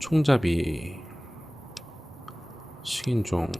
총잡이 식인종.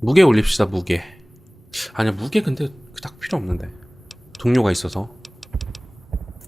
무게 올립시다 무게. 아니야 무게 근데 그닥 필요 없는데. 동료가 있어서.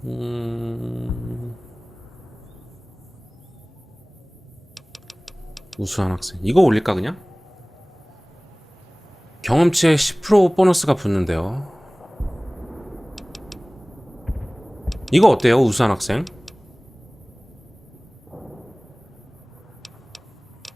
음... 우수한 학생. 이거 올릴까 그냥? 경험치에 10% 보너스가 붙는데요. 이거 어때요 우수한 학생?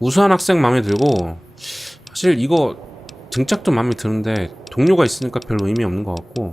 우수한 학생 마음에 들고 사실 이거 등짝도 마음에 드는데 동료가 있으니까 별로 의미 없는 것 같고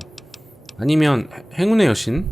아니면 해- 행운의 여신?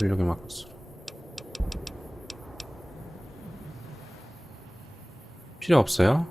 권력의 막스 필요 없어요?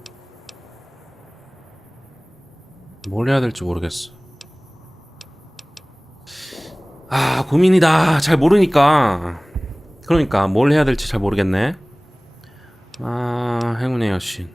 뭘 해야 될지 모르겠어. 아 고민이다. 잘 모르니까 그러니까 뭘 해야 될지 잘 모르겠네. 아 행운의 여신.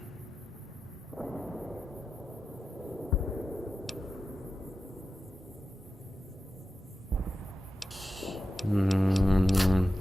음.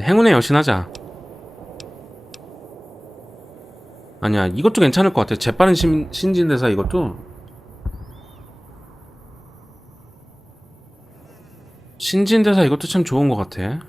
행운의 여신 하자. 아니야 이것도 괜찮을 것 같아. 재빠른 신, 신진대사 이것도. 신진대사 이것도 참 좋은 것 같아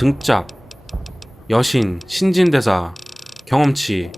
등짝 여신 신진대사 경험치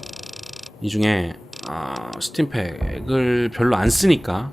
이 중에 아, 스팀팩을 별로 안 쓰니까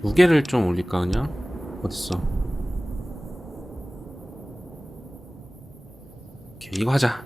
무게를 좀 올릴까 그냥? 어딨어? 오케이, 이거 하자.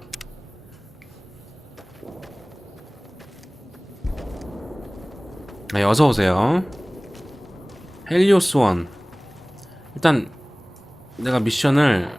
네, 어서 오세요. 헬리오스 원 일단 내가 미션을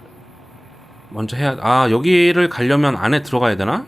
먼저 해야 아 여기를 가려면 안에 들어가야 되나?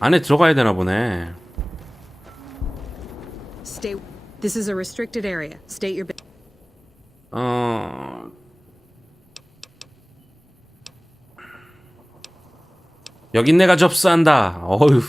안에 들어가야 되나 보네 Stay. This is a restricted area. State your. 어 여긴 내가 접수한다 어휴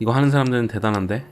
이거 하는 사람들은 대단한데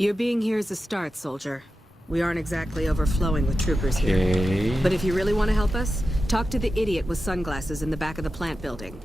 Your being here is a start, soldier. We aren't exactly overflowing with troopers here. 오케이 But if you really want to help us, talk to the idiot with sunglasses in the back of the plant building.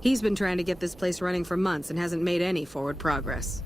He's been trying to get this place running for months and hasn't made any forward progress.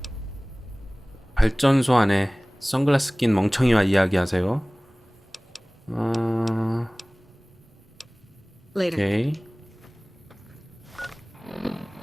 발전소 안에 선글라스 낀 멍청이와 이야기하세요 어 Later. 오케이.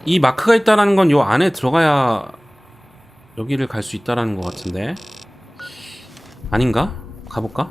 이 마크가 있다라는 건 요 안에 들어가야 여기를 갈 수 있다라는 것 같은데 아닌가? 가볼까?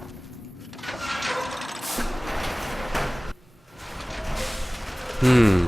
음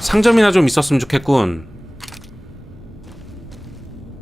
상점이나 좀 있었으면 좋겠군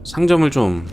상점을 좀.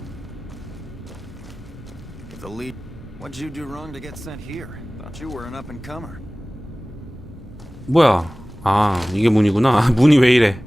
뭐야 아 이게 문이구나 문이 왜 이래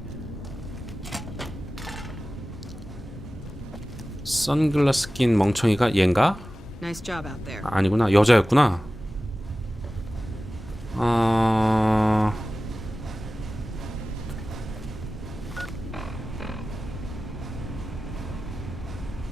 선글라스 낀 멍청이가 얜가? Nice job out there. 아, 아니구나. 여자였구나. 어...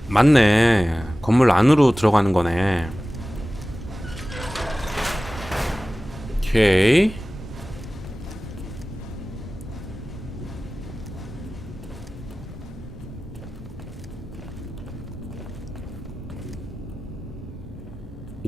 맞네. 건물 안으로 들어가는 거네. 오케이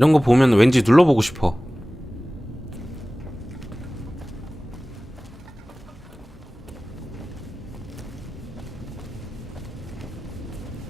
이런 거 보면 왠지 눌러보고 싶어.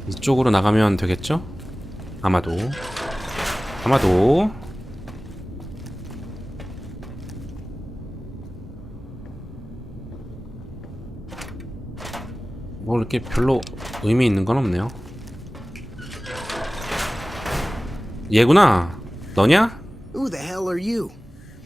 이쪽으로 나가면 되겠죠? 아마도. 아마도. 뭐 이렇게 별로 의미 있는 건 없네요. 얘구나. 너냐? Who the hell are you?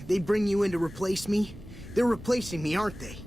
They bring you in to replace me? They're replacing me, aren't they?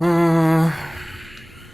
어...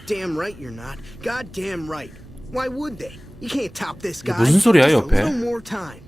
Damn right you're not. God damn right. Why would they? You can't top this guy. 무슨 소리야, Just 옆에? A little more time.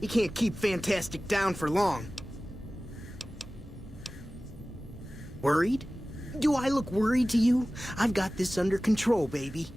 You can't keep Fantastic down for long. Worried? Do I look worried to you? I've got this under control, baby.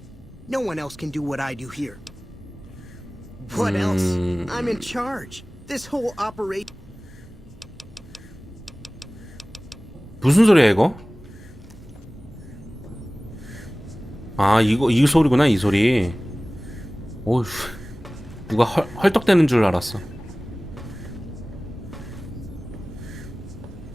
No one else can do what I do here. What else? I'm in charge. This whole operation. 무슨 소리야 이거? 아 이거 이 소리구나 이 소리. 오휴 누가 헐, 헐떡대는 줄 알았어.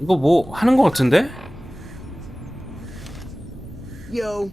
이거 뭐 하는 거 같은데? Yo,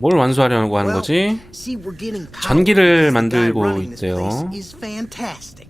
뭘 완수하려고 하는 well, 거지? see, we're getting power 전기를 because the guy 만들고 running this 있대요. place is fantastic.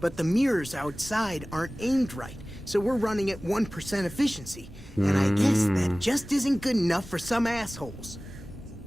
But the mirrors outside aren't aimed right, so we're running at 1% efficiency. And I guess Hmm. that just isn't good enough for some assholes.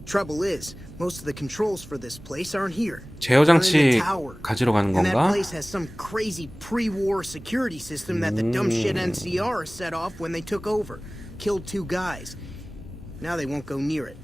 Trouble is, most of the controls for this place aren't here. 제어 They're in 장치 the tower. 가지러 가는 And that 건가? place has some crazy pre-war security system that the dumb shit NCR set off when they took over. Killed two guys. Now they won't go near it.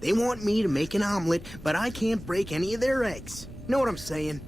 They want me to make an omelet, but I can't break any of their eggs. Know what I'm saying?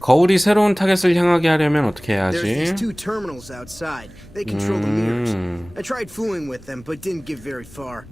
거울이 새로운 타겟을 향하게 하려면 어떻게 There's these 해야지? two terminals outside. They control the mirrors. 음. I tried fooling with them, but didn't get very far.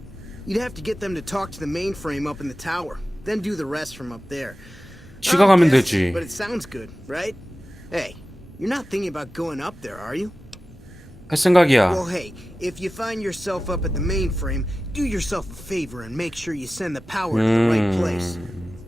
You'd have to get them to talk to the mainframe up in the tower, then do the rest from up there. 지가 I 가면 guess, 되지. But it sounds good, right? Hey, you're not thinking about going up there, are you? 할 생각이야. Well, hey, if you find yourself up at the mainframe, do yourself a favor and make sure you send the power to the right place.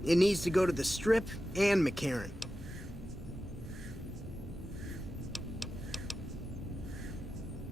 It needs to go to the Strip and McCarran.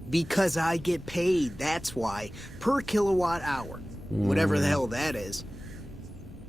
Because I get paid, that's why. Per kilowatt hour. Whatever the hell that is.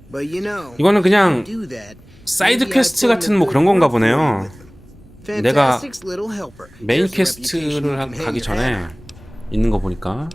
But you know, 이거는 그냥 do that. 사이드 maybe I 퀘스트 put in 같은 a 뭐 good 그런 건가 word for you 보네요. with them. Helper. 메인 퀘스트를 하- 가기 전에. 있는 거 보니까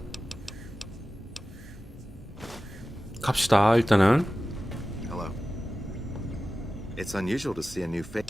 갑시다 일단은 Hello. It's unusual to see a new face.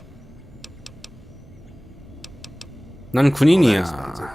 난 군인이야.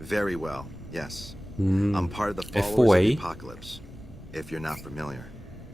Very well, yes. 음, I'm part of the FOA. followers of the apocalypse. If you're not familiar,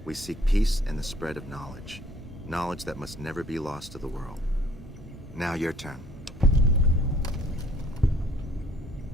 we seek peace and the spread of knowledge. Knowledge that must never be lost to the world. Now your turn.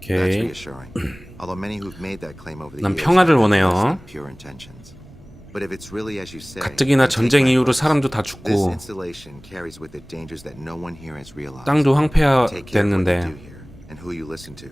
That's 오케이. reassuring. Although many who've made that claim over the 난 years 평화를 have 원해요. less than pure intentions. But if it's really as you say, 가뜩이나 then take 전쟁 my 이후로 advice. 사람도 다 This 죽고 installation carries with it dangers that no one here has realized. 땅도 Take care of what you do 황폐화됐는데 here and who you listen to.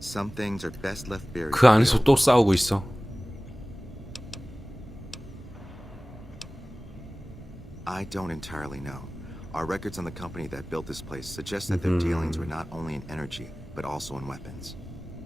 Some things are best left buried. 그 안에서 또 싸우고 있어. I don't entirely know. Our records on the company that built this place suggest that their mm-hmm. dealings were not only in energy, but also in weapons.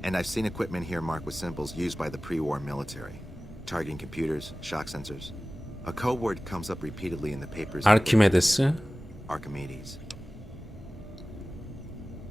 And I've seen equipment here marked with symbols used by the pre war military, targeting computers, shock sensors. A code word comes up repeatedly in the papers. Archimedes. Archimedes.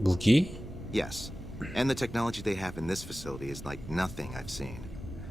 Bulki. Yes. And the technology they have in this facility is like nothing I've seen.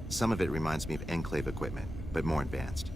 Some of it reminds me of Enclave equipment, but more advanced.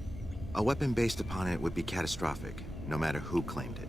A weapon based upon it would be catastrophic, no matter who claimed it.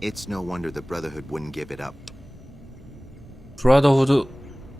It's no wonder the Brotherhood wouldn't give it up. 브라더후드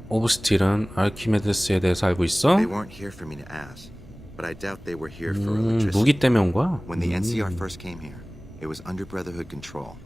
오브 스틸은 아르키메데스에 대해서 알고 있어? They weren't here for me to ask, but I doubt they were here for 음, electricity. 무기 때문에 온 거야? When the NCR first came here, it was under Brotherhood control.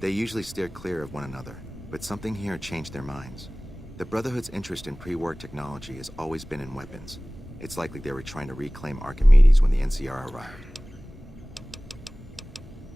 They usually steered clear of one another, but something here changed their minds. The Brotherhood's interest in pre war technology has always been in weapons. It's likely they were trying to reclaim Archimedes when the NCR arrived.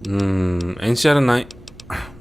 음, NCR은 나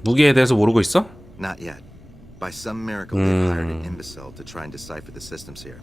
무기에 대해서 모르고 있어? Not yet. By some miracle, they've hired an imbecile to try and decipher the systems here.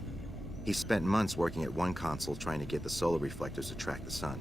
He spent months working at one console trying to get the solar reflectors to track the sun.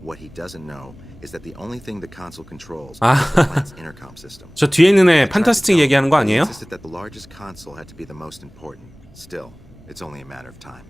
What he doesn't know is that the only thing the console controls Ah. is the plant's intercom system. 저 뒤에 있는 애 I tried to 판타스틱 tell him, 얘기하는 거 but he 아니에요? insisted that the largest console had to be the most important. Still, it's only a matter of time.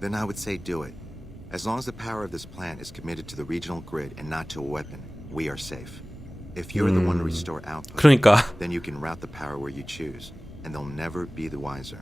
Then I would say do it. As long as the power of this plant is committed to the regional grid and not to a weapon, we are safe. If you're the one to restore output, 그러니까 then you can route the power where you choose, and they'll never be the wiser.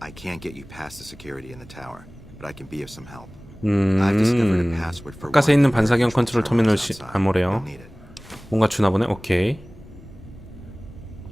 I can't get you past the security in the tower, but I can be of some help. I've discovered a 음, password for 가까스에 one 있는 of the 반사경 컨트롤 control 터미널 terminals 시, outside. 암호래요. You'll need it. 뭔가 주나 보네. 오케이.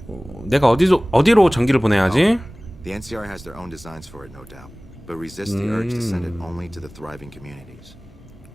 어, 내가 어디로 어디로 전기를 보내야지? The NCR has their own designs for it, no doubt, but resist the urge to send it only to the thriving communities.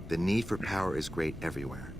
The need for power is great everywhere.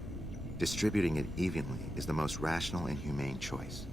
Distributing it evenly is the most rational and humane choice.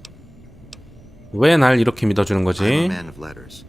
왜 날 이렇게 믿어주는 I'm a 거지? man of letters.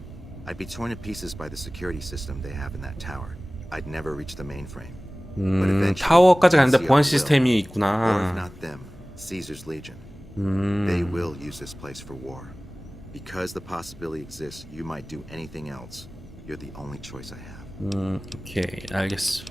I'd be torn to pieces by the security system they have in that tower. I'd never reach the mainframe. But 음, eventually, 타워까지 가는데 NCR 보안 will. 시스템이 Or if 있구나. not them, Caesar's Legion. 음, They will use this place for war. Because the possibility exists you might do anything else, you're the only choice I have. 음, 오케이, 알겠어.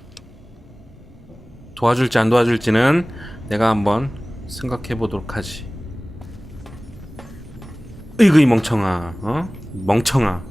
도와줄지 안 도와줄지는 내가 한번 생각해 보도록 하지. 으이그 이 멍청아, 어? 멍청아,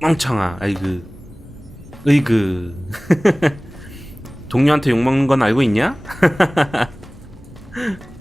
멍청아, 아이그, 으이그. 동료한테 욕 먹는 건 알고 있냐?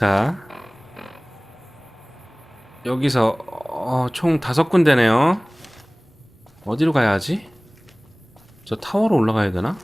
자, 여기서 어, 총 다섯 군데네요. 어디로 가야 하지? 저 타워로 올라가야 되나?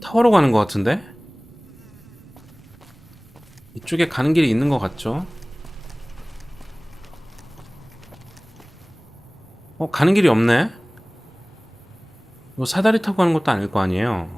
타워로 가는 것 같은데? 이쪽에 가는 길이 있는 것 같죠? 어, 가는 길이 없네? 뭐 사다리 타고 가는 것도 아닐 거 아니에요?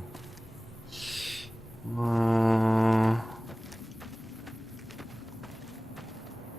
어...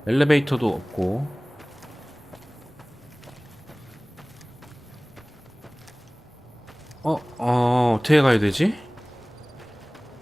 엘리베이터도 없고 어, 어, 어떻게 가야 되지?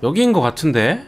여기인 것 같은데?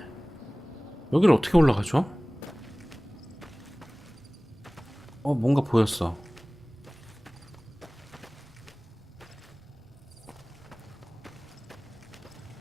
여기를 어떻게 올라가죠? 어, 뭔가 보였어.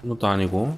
이것도 아니고.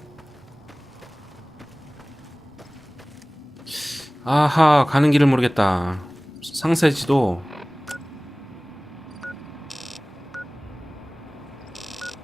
아하, 가는 길을 모르겠다. 상세지도.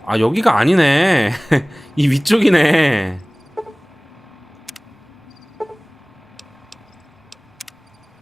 아, 여기가 아니네. 이 위쪽이네.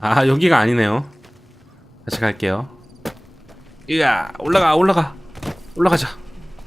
아, 여기가 아니네요. 다시 갈게요. 이야, 올라가, 올라가. 올라가자.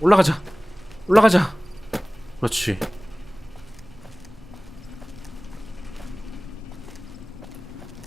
올라가자. 올라가자. 그렇지.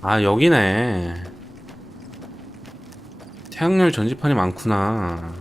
아, 여기네. 태양열 전지판이 많구나.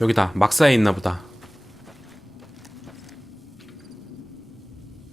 여기다. 막사에 있나 보다.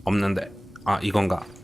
없는데. 아, 이건가?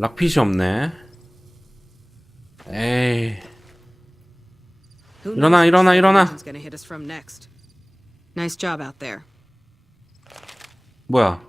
락핏이 없네. 에이. 일어나, 일어나, 일어나. 뭐야?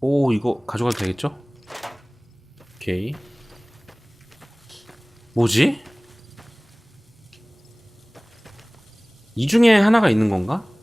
오, 이거 가져가도 되겠죠? 오케이. 뭐지? 이 중에 하나가 있는 건가?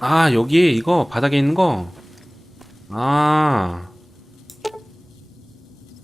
아, 여기 이거 바닥에 있는 거. 아.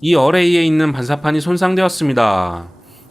이 어레이에 있는 반사판이 손상되었습니다.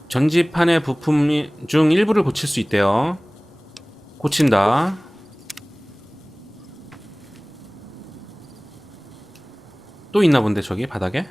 전지판의 부품 중 일부를 고칠 수 있대요. 고친다. 또 있나 본데 저기 바닥에?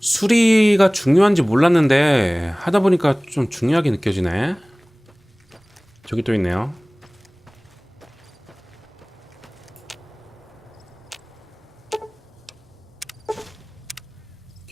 수리가 중요한지 몰랐는데 하다 보니까 좀 중요하게 느껴지네. 저기 또 있네요.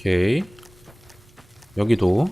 오케이. 여기도.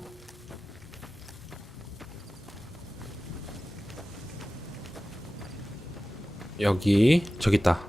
여기, 저기 있다.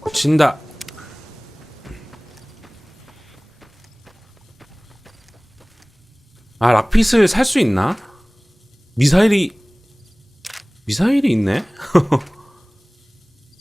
고친다. 아, 락핏을 살 수 있나? 미사일이 미사일이 있네?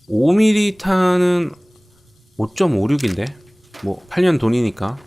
5mm 탄은 5.56인데 뭐 8년 돈이니까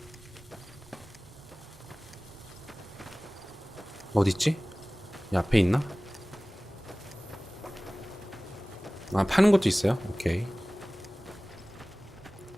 어딨지? 이 앞에 있나? 아 파는 것도 있어요? 오케이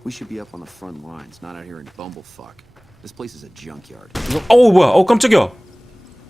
We should be up on the front lines, not out here in bumblefuck. This place is a junkyard. 이거 어우 뭐야. 어 깜짝이야.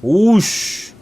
오우씨.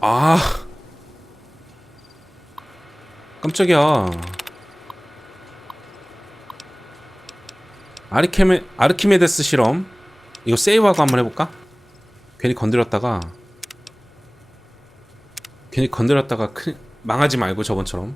아. 깜짝이야. 아르케메 아르키메데스 실험. 이거 세이브하고 한번 해볼까? 괜히 건드렸다가. 괜히 건드렸다가 큰 망하지 말고 저번처럼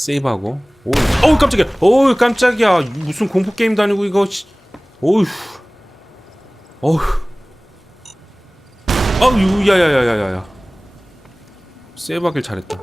세이브하고. 오, 어우 깜짝이야. 어우 깜짝이야. 무슨 공포 게임도 아니고 이거 씨. 어휴 어휴 아유 야야야야야야. 세이브하길 잘했다.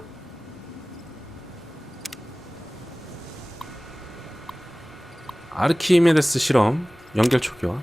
아르키메데스 실험 연결 초기화.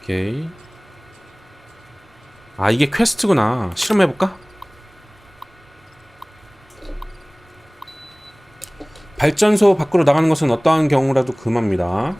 오케이 아 이게 퀘스트구나. 실험해볼까? 발전소 밖으로 나가는 것은 어떠한 경우라도 금합니다.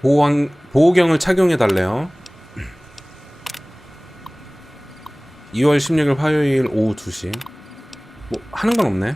보호원, 보호경을 착용해달래요. 2월 16일 화요일 오후 2시. 뭐 하는 건 없네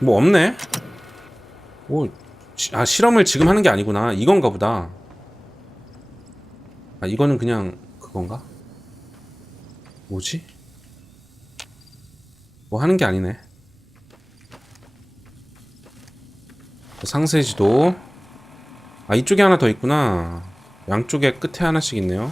뭐 없네. 오, 시- 아 실험을 지금 하는 게 아니구나. 이건가 보다. 아 이거는 그냥 그건가? 뭐지? 뭐 하는 게 아니네. 상세 지도. 아 이쪽에 하나 더 있구나. 양쪽에 끝에 하나씩 있네요.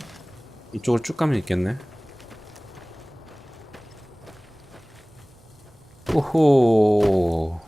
이쪽으로 쭉 가면 있겠네 오호.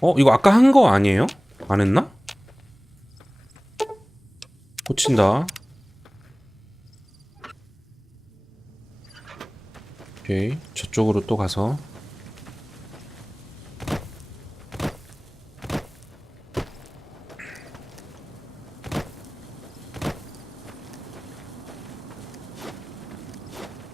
어 이거 아까 한 거 아니에요? 안 했나? 고친다. 오케이. 저쪽으로 또 가서.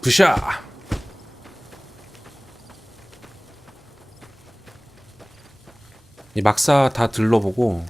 부샤 이 막사 다 들러보고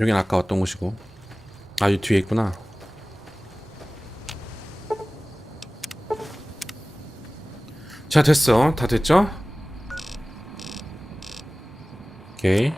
여긴 아까 왔던 곳이고. 아 이 뒤에 있구나. 자 됐어. 다 됐죠? 오케이.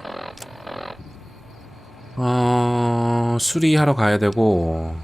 어... 수리하러 가야 되고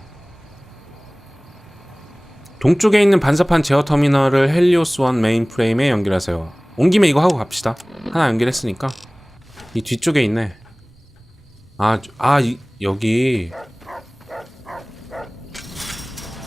동쪽에 있는 반사판 제어 터미널을 헬리오스 1 메인 프레임에 연결하세요. 온 김에 이거 하고 갑시다. 하나 연결했으니까. 이 뒤쪽에 있네. 아, 아 이, 여기.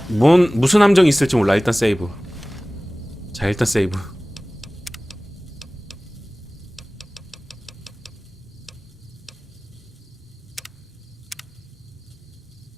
뭔 무슨 함정이 있을지 몰라. 일단 세이브. 자 일단 세이브.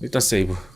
일단 세이브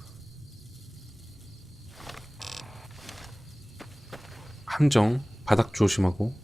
함정 바닥 조심하고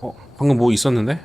어 방금 뭐 있었는데?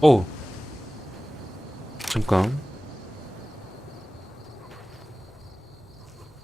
어 잠깐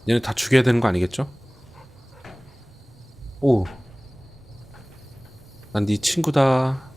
얘네 다 죽여야 되는 거 아니겠죠? 오. 난 네 친구다.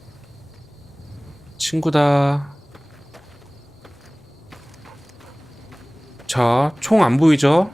친구다. 자, 총 안 보이죠?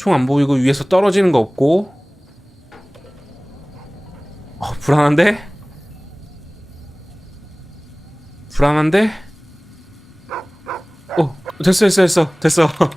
총 안 보이고 위에서 떨어지는 거 없고. 어, 불안한데? 불안한데? 어, 됐어, 됐어, 됐어, 됐어.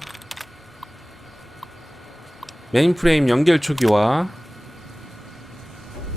메인 프레임 연결 초기화.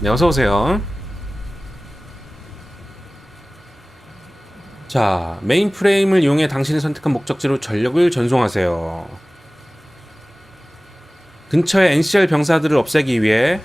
네, 어서 오세요. 자, 메인 프레임을 이용해 당신이 선택한 목적지로 전력을 전송하세요. 근처의 NCR 병사들을 없애기 위해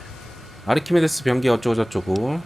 아르키메데스 병기 어쩌고저쩌고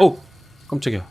오! 깜짝이야.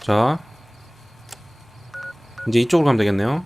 자, 이제 이쪽으로 가면 되겠네요.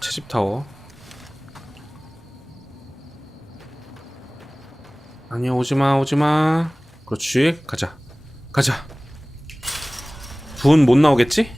채집 타워. 아니야 오지마 오지마. 그렇지. 가자. 가자. 분 못 나오겠지?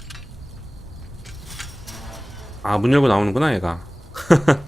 아, 문 열고 나오는구나, 얘가.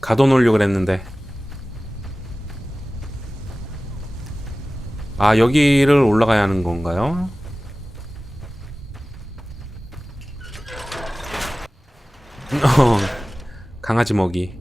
가둬놓으려고 그랬는데. 아, 여기를 올라가야 하는 건가요? 어, 강아지 먹이.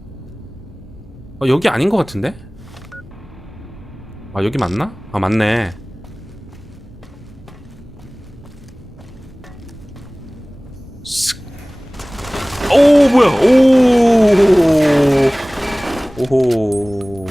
어, 여기 아닌 것 같은데? 아, 여기 맞나? 아, 맞네. 쓱. 오, 뭐야? 오. 오호.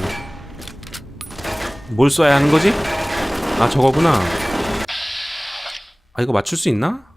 뭘 써야 하는 거지? 아, 저거구나. 아, 이거 맞출 수 있나?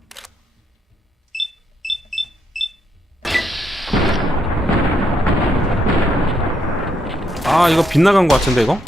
아 이거 빗나간 것 같은데 이거?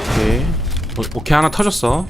오케이 어, 오케이 하나 터졌어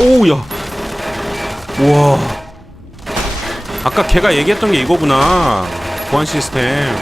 오우야 우와 아까 걔가 얘기했던 게 이거구나. 보안 시스템.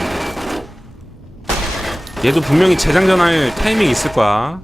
얘도 분명히 재장전할 타이밍이 있을 거야.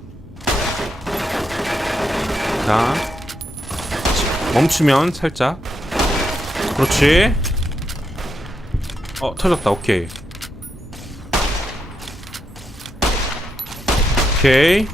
자 멈추면 살짝. 그렇지? 어 터졌다. 오케이. 오케이.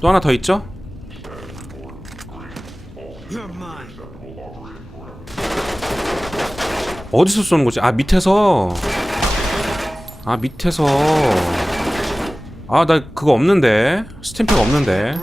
또 하나 더 있죠? 어디서 쏘는 거지? 아 밑에서. 아 밑에서. 아 나 그거 없는데. 스탬프가 없는데.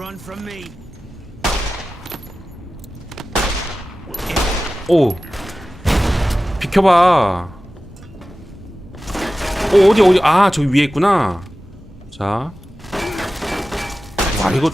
오. 비켜봐. 오 어디 어디? 아 저기 위에 있구나. 자. 와 이거.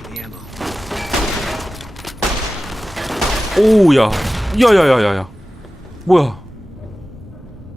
오야. 야야야야야. 뭐야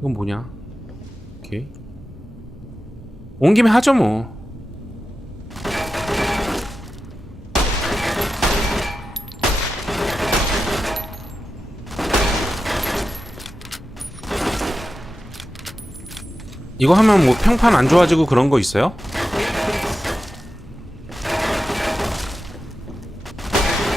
이건 뭐냐? 오케이. 온 김에 하죠 뭐. 이거 하면 뭐 평판 안 좋아지고 그런 거 있어요?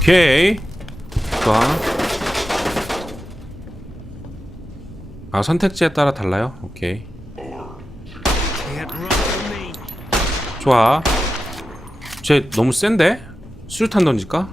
오케이. 좋아 아 선택지에 따라 달라요? 오케이. 좋아 쟤 너무 센데? 수류탄 던질까?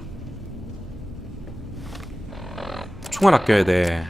총알 아껴야 돼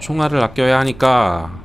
총알을 아껴야 하니까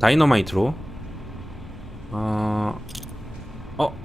다이너마이트로 어... 어?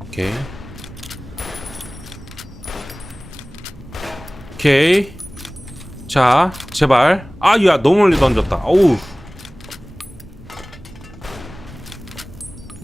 오케이 오케이 자 제발. 아 야 너무 멀리 던졌다. 어우.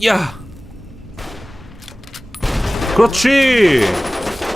야. 그렇지.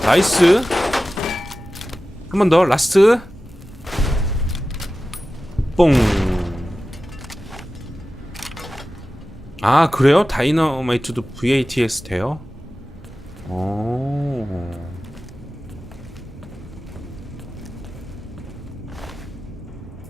나이스. 한 번 더 라스트. 뽕 아 그래요? 다이너마이트도 VATS 돼요? 오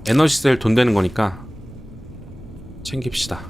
에너지셀 돈 되는 거니까 챙깁시다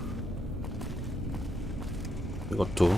이것도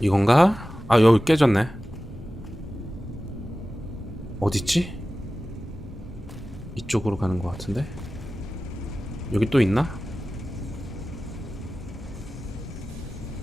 이건가? 아 여기 깨졌네 어딨지? 이쪽으로 가는 것 같은데 여기 또 있나?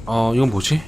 어 이건 뭐지?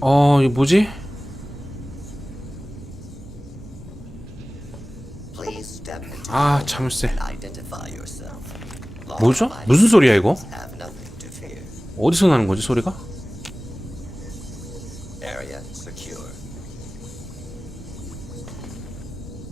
어... 이거 뭐지? 아. Law 뭐죠? 무슨 소리야 이거? 어디서 나는 거지 소리가?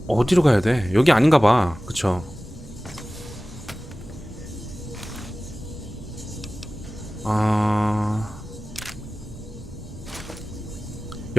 어디로 가야 돼? 여기 아닌가 봐. 그쵸?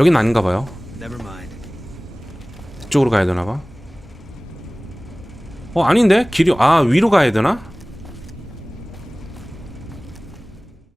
여긴 아닌가 봐요. 그쪽으로 가야 되나 봐. 어, 아닌데? 길이, 아, 위로 가야 되나?